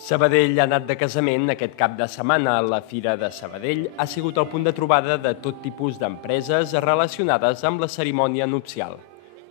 Sabadell ha anat de casament aquest cap de setmana. La Fira de Sabadell ha sigut el punt de trobada de tot tipus d'empreses relacionades amb la cerimònia nupcial.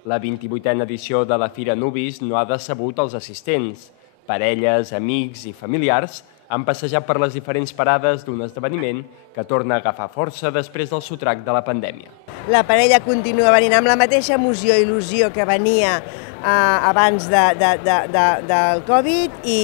La 28a edició de la Fira Nubis no ha decebut els assistents. Parelles, amics i familiars han passejat per les diferents parades d'un esdeveniment que torna a agafar força després del sotrac de la pandèmia. La parella continua venint amb la mateixa emoció i il·lusió que venia eh, abans de, de, de, de, del Covid i,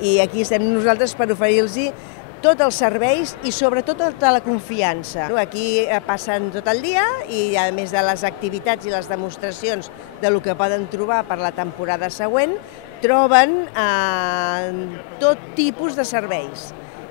i aquí estem nosaltres per oferir-los tots els serveis i sobretot tota la confiança. Aquí eh, passen tot el dia i a més de les activitats i les demostracions de lo que poden trobar per la temporada següent, troben eh, tot tipus de serveis,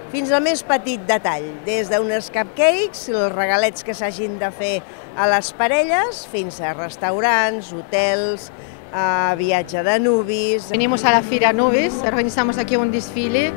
fins al més petit detall, des d'unes cupcakes, els regalets que s'hagin de fer a les parelles, fins a restaurants, hotels, a viatge de nubis. Venimos a la Fira Nubis, organizamos aquí un desfile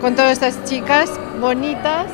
con todas estas chicas bonitas.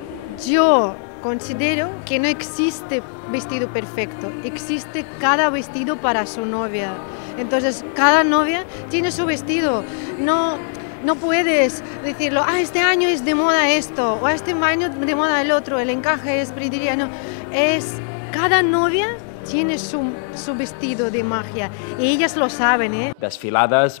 Yo considero que no existe vestido perfecto, existe cada vestido para su novia. Entonces, cada novia tiene su vestido. No, no puedes decirlo, ah, este año es de moda esto, o este año de moda el otro, el encaje es no Es cada novia tiene su, su vestido de magia i elles lo saben, eh? Desfilades,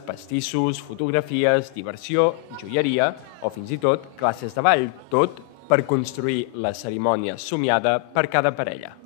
pastissos, fotografies, diversió, joieria o fins i de ball, tot per construir la cerimònia somiada per cada parella.